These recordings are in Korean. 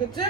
알겠지?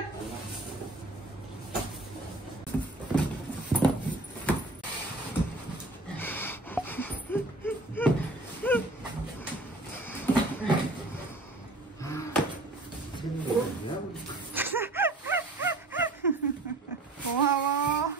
고마워.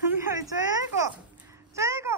한결이 최고! 최고!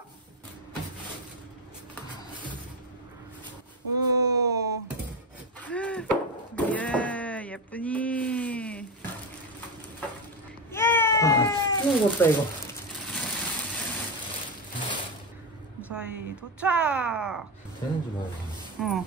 오. 예, 예쁘니. 것다 이거. 무사히 도착! 되는지 봐야 어,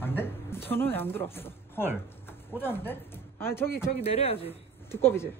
안 돼? 전원이 안 들어왔어. 헐. 꽂았는데? 아, 저기, 저기 내려야지. 두꺼비지?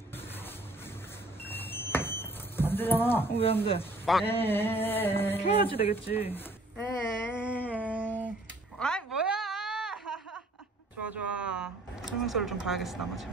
안 되잖아. 어, 왜 안 돼? 에에에에. 켜야지 되겠지. 에에에에. 아이, 뭐야! 좋아, 좋아. 설명서를 좀 봐야겠어, 나머지.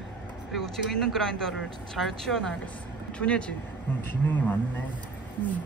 그리고 지금 있는 그라인더를 잘 치워놔야겠어. 준예지? 응, 기능이 많네. 응.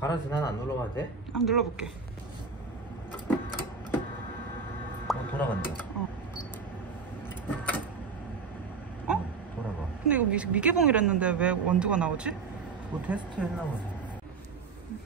갈아서 난안 눌러봐도 돼? 한번 눌러볼게. 어, 돌아간다. 어. 어? 돌아가. 근데 이거 미, 미개봉이랬는데 왜 원두가 나오지? 뭐 테스트 했나 보지.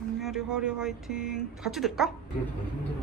강렬이 허리 화이팅. 같이 들까? 그게 더 힘들어.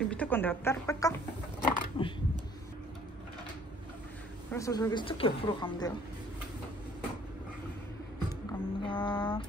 이 밑에 건 내가 따로 뺄까? 응. 그래서 저기 스티키 옆으로 가면 돼요. 감사.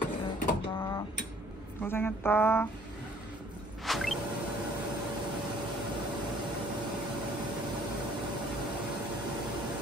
네, 감사. 고생했다.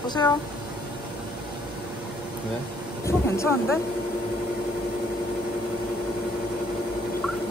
보세요. 괜찮은데?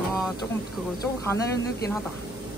아 조금 그거 조금 가늘긴 하다.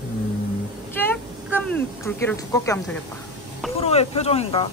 음. 조금 굵기를 두껍게 하면 되겠다. 프로의 표정인가?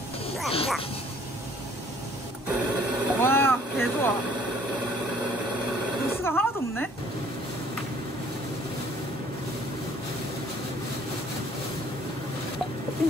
와, 개 좋아. 뉴스가 하나도 없네?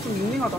좀 밍밍하다.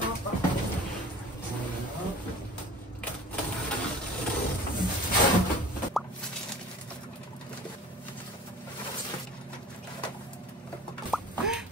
나왔다.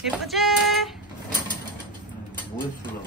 예쁘지? 뭐에 쓰려고?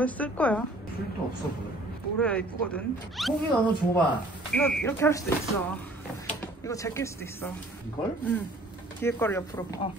뭐에 쓸 거야? 필도 없어 보여. 모래야 이쁘거든. 속이 너무 좁아. 이거 이렇게 할 수도 있어. 이거 제낄 수도 있어. 이걸? 응. 뒤에 거를 옆으로. 어.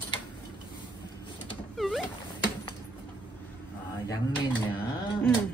아, 양면이야. 응.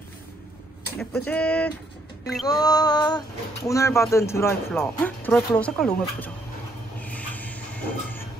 예쁘지? 이거 오늘 받은 드라이 플라워. 헉, 드라이 플라워 색깔 너무 예쁘죠?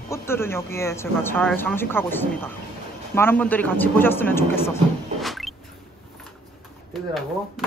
꽃들은 여기에 제가 잘 장식하고 있습니다. 많은 분들이 같이 보셨으면 좋겠어서.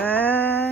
네.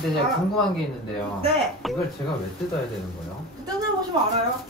근데 제가 아. 궁금한 게 있는데요. 네. 이걸 제가 왜 뜯어야 되는 거예요? 뜯어보시면 알아요.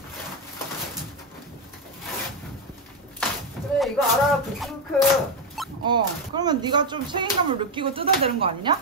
그래, 이거 알아. 그 핑크. 어. 그러면 네가 좀 책임감을 느끼고 뜯어야 되는 거 아니냐?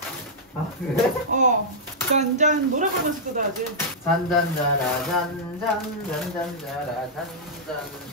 아, 그래? 어. 짠짠 노래 부르면서 뜯어야지. 잔잔자라 잔잔잔잔자라 잔잔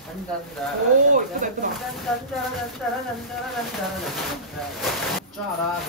잔잔자라 오, 이쁘다, 이쁘다. 잔잔자라 잔자라 잔자라 잔자라 쫘라 쫘라 쫘라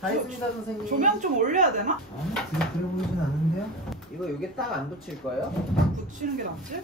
다 했습니다 선생님 조명 좀 올려야 되나? 아니 그게 그래 보이진 않은데요? 이거 여기 딱 안 붙일 거예요? 붙이는 게 낫지?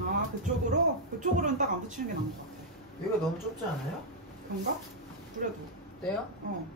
아 그쪽으로? 그쪽으로는 딱 안 붙이는 게 나은 것 같아. 이거 너무 좁지 않아요? 그런가? 그래도. 떼요? 어.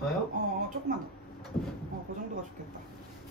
더요? 어, 어 조금만 더. 어, 그 정도가 좋겠다.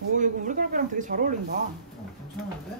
오, 이거 우리 걸그랑 되게 잘 어울린다. 어, 괜찮은데? 야,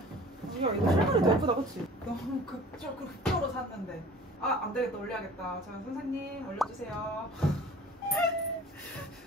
이거 실물이 더 예쁘다, 그치? 너무 극적, 극적으로 샀는데. 아, 안 되겠다, 올려야겠다. 자, 선생님, 올려주세요.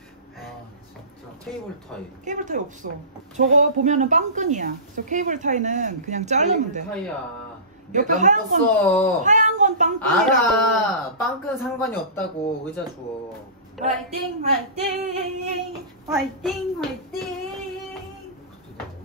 아 케이블 타이 케이블 타이 없어. 저거 보면은 빵끈이야. 저 케이블 타이는 그냥 자르면 돼. 케이블 타이야 옆에 내가 하얀 건- 묶었어. 하얀 건 빵끈이라고. 알아 빵끈 상관이 없다고 의자 줘 화이팅, 화이팅, 화이팅, 화이팅.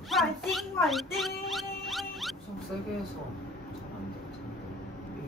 화이팅 화이팅 좀 세게 해서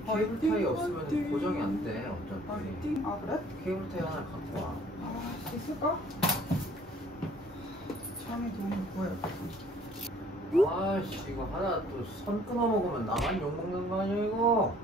케이블 타이 없으면. 고정이 안 돼. 어차피. 아 그래? 케이블 타이 하나 갖고 와. 아 있을까? 참이 도움이 구해요 아씨 이거 하나 또 선 끊어 먹으면 나만 욕 먹는 거 아니야 이거?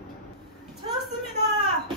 찾았습니다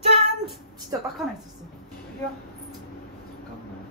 짠 진짜 딱 하나 있었어 여기요 잠깐만.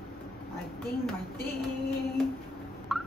화이팅 화이팅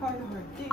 화이팅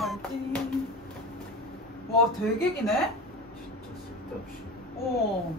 화이팅 와 되게 기네 진짜 쓸데없이. 어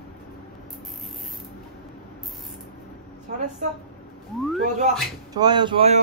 잘했어 좋아 좋아 좋아요 좋아요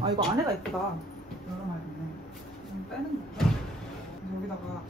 아 이거 안에가 이쁘다 여러 마리 있네 좀 빼는 거야 여기다가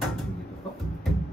반죽 어?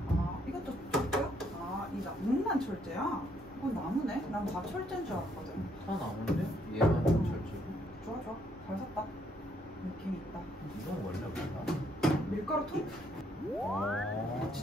아 이것도 철제야? 아이 문만 철제야? 그건 나무네? 난 다 철제인 줄 알았거든 다 나오는데? 얘만 철제고. 좋아 좋아 잘 샀다 느낌이 있다 이건 원래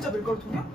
진짜 밀가루통이야?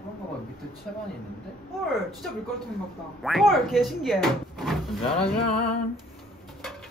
그런 거가 밑에 채반이 있는데? 헐 진짜 밀가루통인가 보다. 헐 개 신기해. 짜라잔.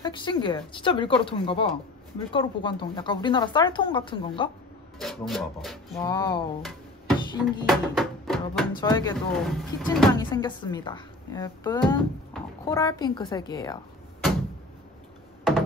핵 신기해. 진짜 밀가루통인가 봐. 밀가루 보관통. 약간 우리나라 쌀통 같은 건가? 그런가 봐. Wow. 신기 여러분 저에게도 kitchen장이 생겼습니다. 예쁜 어, coral 핑크색이에요.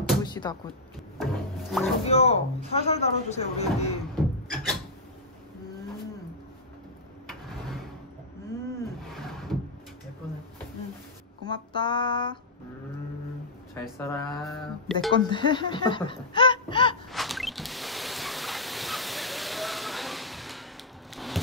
good이다 good. 여기요 살살 다뤄주세요 우리 애기 음. 음. 예쁘네. 음. 고맙다 음, 잘 살아. 내 건데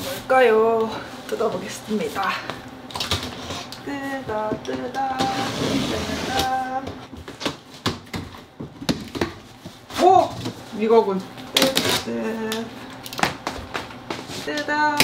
뭘까요? 뜯어보겠습니다. 뜯어 뜯어 뜯어 오! 이거군. 뜯 뜯어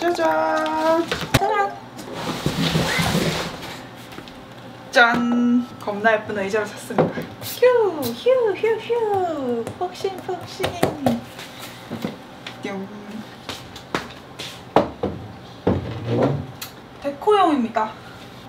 짜잔 짜잔 짠! 겁나 예쁜 의자를 샀습니다. 휴, 휴, 휴, 휴. 폭신, 폭신. 뿅. 데코용입니다.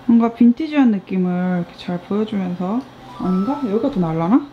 뭔가 빈티지한 느낌을 이렇게 잘 보여주면서 아닌가? 여기가 더 날라나?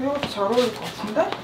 여기가 더잘 어울릴 것 같은데?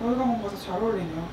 여기가 뭔가 더잘 어울리네요.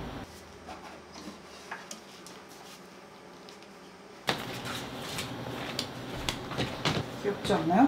귀엽지 않나요?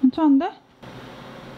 괜찮은데?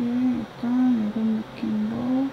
음, 약간 이런 느낌으로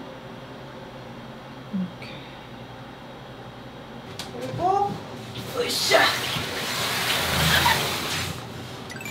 이렇게 그리고 으쌰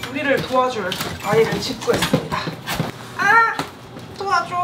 우리를 도와줄 아이를 집구했습니다 아! 도와줘.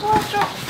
도와줘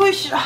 으쌰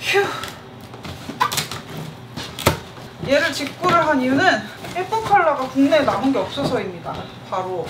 휴 얘를 직구를 한 이유는 예쁜 컬러가 국내에 남은 게 없어서입니다. 바로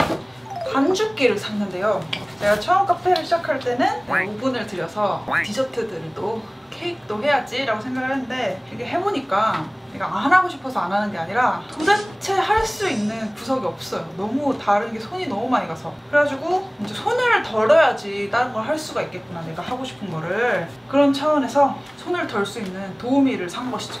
반죽기를 샀는데요. 제가 처음 카페를 시작할 때는 오븐을 들여서 디저트들도 케이크도 해야지 라고 생각을 했는데 이게 해보니까 내가 안 하고 싶어서 안 하는 게 아니라 도대체 할 수 있는 구석이 없어요. 너무 다른 게 손이 너무 많이 가서 그래가지고 이제 손을 덜어야지 다른 걸 할 수가 있겠구나 내가 하고 싶은 거를 그런 차원에서 손을 덜 수 있는 도우미를 산 것이죠.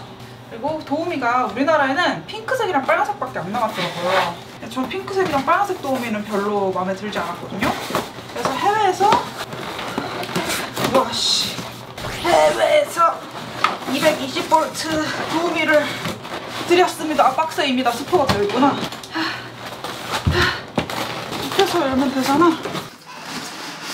그리고 도우미가 우리나라에는 핑크색이랑 빨간색밖에 안 나왔더라고요. 전 핑크색이랑 빨간색 도우미는 별로 마음에 들지 않았거든요. 그래서 해외에서 와씨 해외에서 220V 도우미를 드렸습니다. 아, 박스입니다. 스포가 되어있구나. 입혀서 열면 되잖아.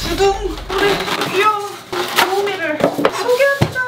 두둥 우리 귀여운 도우미를 소개합니다.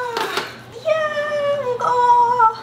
이야 무거워.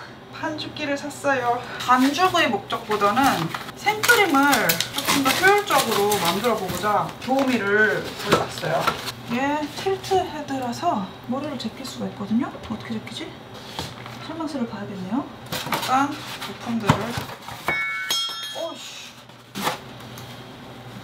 샀어요. 반죽의 목적보다는 생크림을 조금 더 효율적으로 만들어 보고자 도우미를 불러왔어요. 얘 틸트 헤드라서 머리를 제낄 수가 있거든요. 어떻게 제끼지? 설명서를 봐야겠네요. 잠깐 부품들을 오씨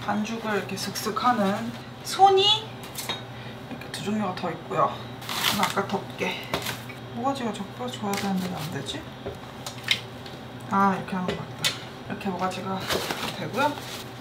반죽을 이렇게 슥슥 하는 손이 이렇게 두 종류가 더 있고요. 아까 덮개 모가지가 적혀줘야 되는데 왜안 되지? 아 이렇게 하는 거 같다. 이렇게 모가지가 되고요.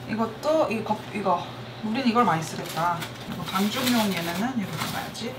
이것도 이 겉, 이거 우린 이걸 많이 쓰겠다. 그리고 반죽용 얘네는 이렇게 놔야지.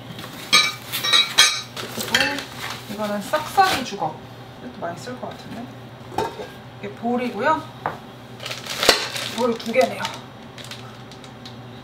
그리고 이거는 싹싹이 주걱. 이것도 많이 쓸 것 같은데. 이게 볼이고요. 볼이 두 개네요.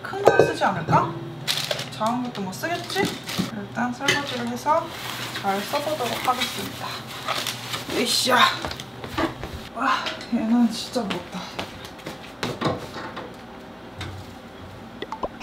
큰 걸 쓰지 않을까? 작은 것도 뭐 쓰겠지? 일단 설거지를 해서 잘 써보도록 하겠습니다. 으쌰. 와, 얘는 진짜 무겁다.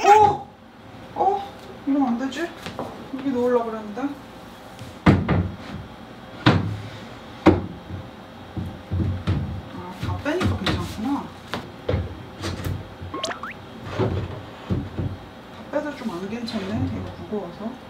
어! 어? 이러면 안 되지? 여기 넣으려고 그랬는데. 아, 다 빼니까 괜찮구나. 다 빼도 좀 안 괜찮네. 이거 무거워서.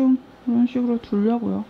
대충 이런 식으로 두려고요.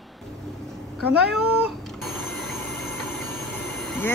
가나요? 예.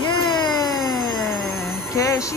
예. 개시.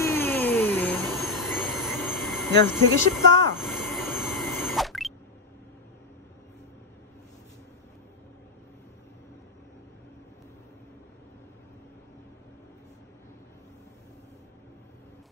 야, 되게 쉽다.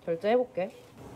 결제해볼게.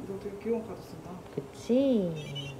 너 되게 귀여운 카드 쓴다. 그치.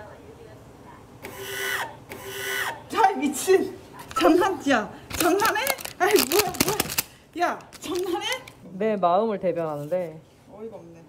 완료되었습니다. 야, 미친. 장난이야. 장난해? 아이, 뭐야, 뭐야. 야, 장난해? 내 마음을 대변하는데 어이가 없네.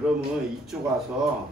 그러면 이쪽 와서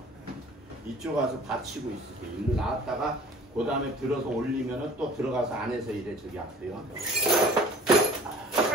이쪽 와서 받치고 있을게. 일로 나왔다가 그 다음에 들어서 올리면은 또 들어가서 안에서 이래 저기 앞에요.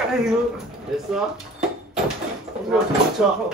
아유. 됐어? 그렇죠.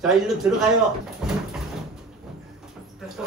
자, 일로 들어가요. 됐어.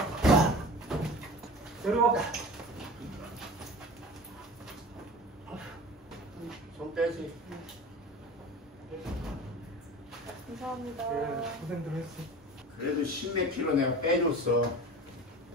내려와. 손 떼지. 감사합니다. 예, 고생들 했어. 그래도 십몇 킬로 내가 빼줬어.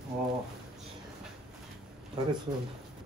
어. 잘했어.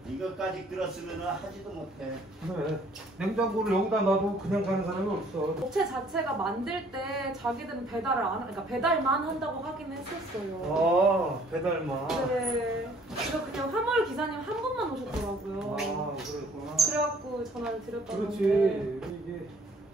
이것까지 끌었으면 하지도 못해. 그래. 냉장고를 여기다 놔도 그냥 가는 사람이 없어. 업체 자체가 만들 때 자기들은 배달을 안, 그러니까 배달만 한다고 하긴 했었어요. 아, 배달만. 네. 그래서 그냥 화물 기사님 한 분만 오셨더라고요. 아, 그랬구나. 그래갖고 전화를 드렸다고. 그렇지. 이게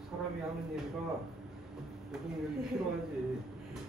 사람이 하는 일이라 노동력이 필요하지.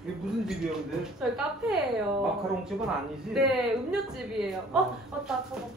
이게 무슨 집이야, 근데? 저희 카페예요. 마카롱 집은 아니지? 네, 음료집이에요. 어, 아. 맞다, 저거.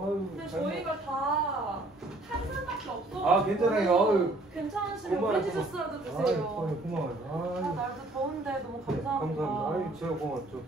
아유, 근데 잘 먹- 저희가 다 탄산밖에 없어. 아, 괜찮아요. 아유. 괜찮으시면 고마워요, 오렌지 주스라도 아유, 드세요. 고마워요. 고마워요. 아. 날도 더운데 너무 네, 감사합니다. 감사합니다. 아유, 제가 고맙죠.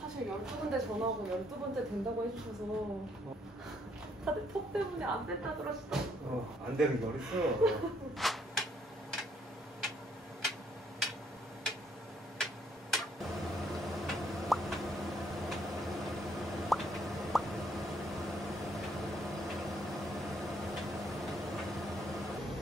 사실 12군데 전화하고 12번째 된다고 해주셔서 다들 톡 때문에 안 된다 그러시더라고요. 어, 안 되는 게 어딨어.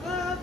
끝.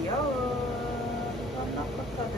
귀여워. 깜짝카드.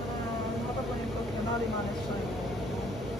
음, 하다 개나리만 했어요.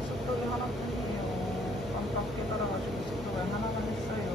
습득이 하나뿐이에요. 깜짝 깨달아가지고 습득을 하나만 했어요.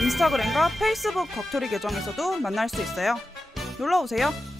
인스타그램과 페이스북 겉토리 계정에서도 만날 수 있어요. 놀러오세요.